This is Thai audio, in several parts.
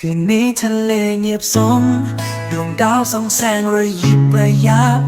คืนนี้ทะเลเงียบสงดวงดาวส่องแสงระยิบระยับ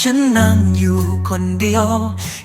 ฉันนั่งอยู่คนเดียว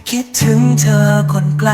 คิดถึงเธอคนไกล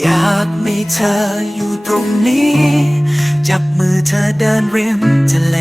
อยากมีเธออยู่ตรงนี้ จับมือเธอเดินริมทะเล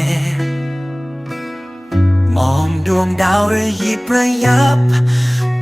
มองดวงดาวระยิบระยับ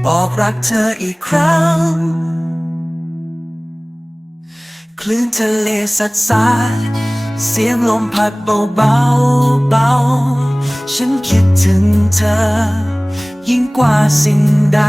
บอกรักเธออีกครั้งคลื่นทะเลสัดสาย เสียงลมพัดเบาเบาเบาฉันคิดถึงเธอ ยิ่งกว่าสิ่งใด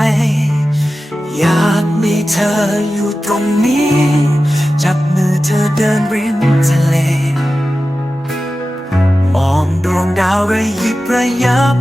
อยากมีเธออยู่ตรงนี้ จับมือเธอเดินริมทะเล มองดวงดาวระยิบระยับ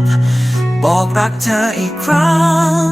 บอกรักเธออีกครั้ง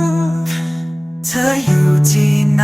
เธออยู่ที่ไหน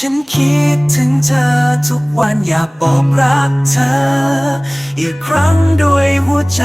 ฉันคิดถึงเธอทุกวันอยากบอกรักเธอ อีกครั้งด้วยหัวใจ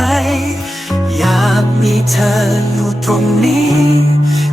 อยากมีเธออยู่ตรงนี้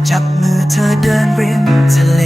จับมือเธอเดินริมทะเล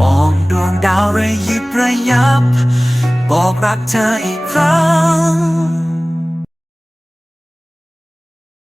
มองดวงดาวระยิบระยับ บอกรักเธออีกครั้ง